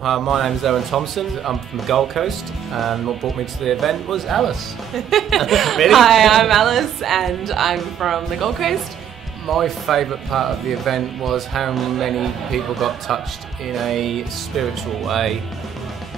Uh, my name's Owen Thompson. I'm from the Gold Coast, and what brought me to the event was Alice. Hi, I'm Alice, and I'm from the Gold Coast. My favourite part of the event was how many people got touched in a spiritual way.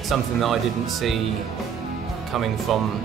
Something that I didn't see coming from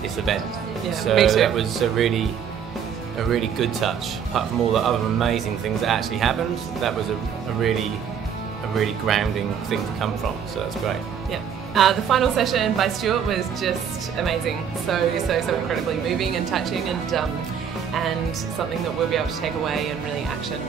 this event. Yeah, so that was a really, a really good touch. Apart from all the other amazing things that actually happened, that was a, a really, a really grounding thing to come from. So that's great. Yeah. Uh, the final session by Stuart was just amazing. So, so, so incredibly moving and touching, and um, and something that we'll be able to take away and really action.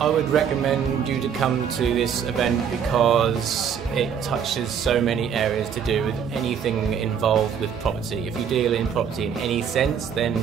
I would recommend you to come to this event because it touches so many areas to do with anything involved with property. If you deal in property in any sense, then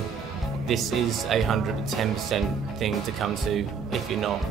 this is a 110% thing to come to. If you're not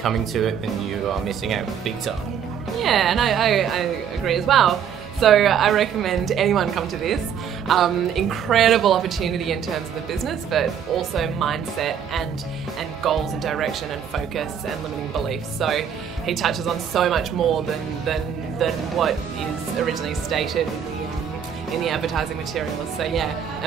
coming to it, then you are missing out big time. Yeah, and I, I, I agree as well. So I recommend anyone come to this. Um, incredible opportunity in terms of the business, but also mindset and and goals and direction and focus and limiting beliefs. So he touches on so much more than than, than what is originally stated in the in the advertising materials. So yeah,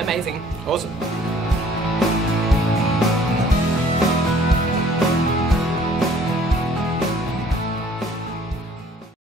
amazing. Awesome.